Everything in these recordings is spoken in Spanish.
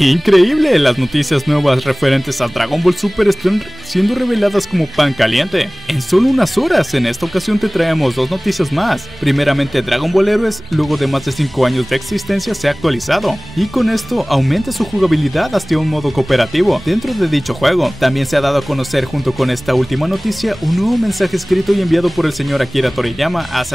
Increíble, las noticias nuevas referentes a Dragon Ball Super están siendo reveladas como pan caliente. En solo unas horas, en esta ocasión te traemos dos noticias más. Primeramente, Dragon Ball Heroes, luego de más de 5 años de existencia, se ha actualizado, y con esto aumenta su jugabilidad hasta un modo cooperativo dentro de dicho juego. También se ha dado a conocer junto con esta última noticia un nuevo mensaje escrito y enviado por el señor Akira Toriyama hace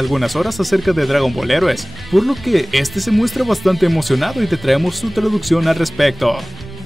algunas horas acerca de Dragon Ball Heroes, por lo que este se muestra bastante emocionado y te traemos su traducción al respecto.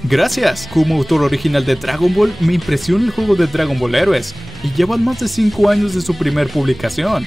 Gracias, como autor original de Dragon Ball, me impresiona el juego de Dragon Ball Heroes, y llevan más de 5 años de su primer publicación.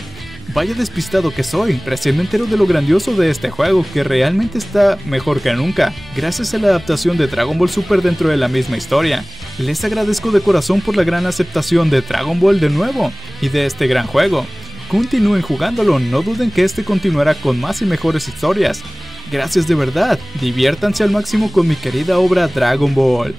Vaya despistado que soy, recién me entero de lo grandioso de este juego que realmente está mejor que nunca, gracias a la adaptación de Dragon Ball Super dentro de la misma historia. Les agradezco de corazón por la gran aceptación de Dragon Ball de nuevo y de este gran juego. Continúen jugándolo, no duden que este continuará con más y mejores historias. Gracias de verdad, diviértanse al máximo con mi querida obra Dragon Ball.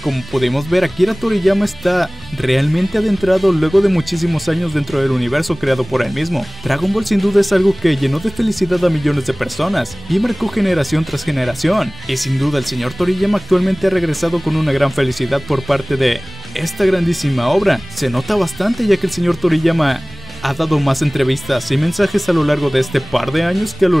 Como podemos ver, Akira Toriyama está realmente adentrado luego de muchísimos años dentro del universo creado por él mismo. Dragon Ball sin duda es algo que llenó de felicidad a millones de personas y marcó generación tras generación. Y sin duda el señor Toriyama actualmente ha regresado con una gran felicidad por parte de esta grandísima obra. Se nota bastante ya que el señor Toriyama ha dado más entrevistas y mensajes a lo largo de este par de años que a lo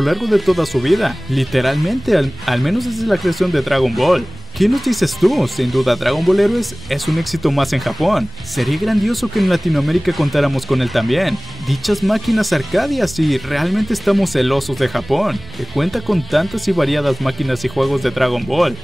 largo de toda su vida, literalmente, al, menos desde la creación de Dragon Ball. ¿Qué nos dices tú? Sin duda Dragon Ball Heroes es un éxito más en Japón. Sería grandioso que en Latinoamérica contáramos con él también. Dichas máquinas arcadias y realmente estamos celosos de Japón, que cuenta con tantas y variadas máquinas y juegos de Dragon Ball.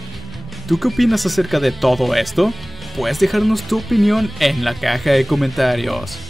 ¿Tú qué opinas acerca de todo esto? Puedes dejarnos tu opinión en la caja de comentarios.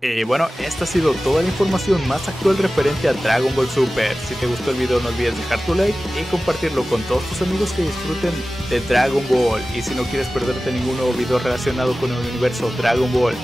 Y bueno, esta ha sido toda la información más actual referente a Dragon Ball Super. Si te gustó el video no olvides dejar tu like y compartirlo con todos tus amigos que disfruten de Dragon Ball. Y si no quieres perderte ningún nuevo video relacionado con el universo Dragon Ball,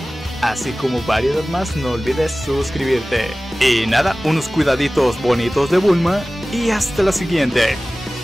así como variedad más, no olvides suscribirte. Y nada, unos cuidaditos bonitos de Bulma y hasta la siguiente.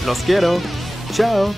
Los quiero. Chao.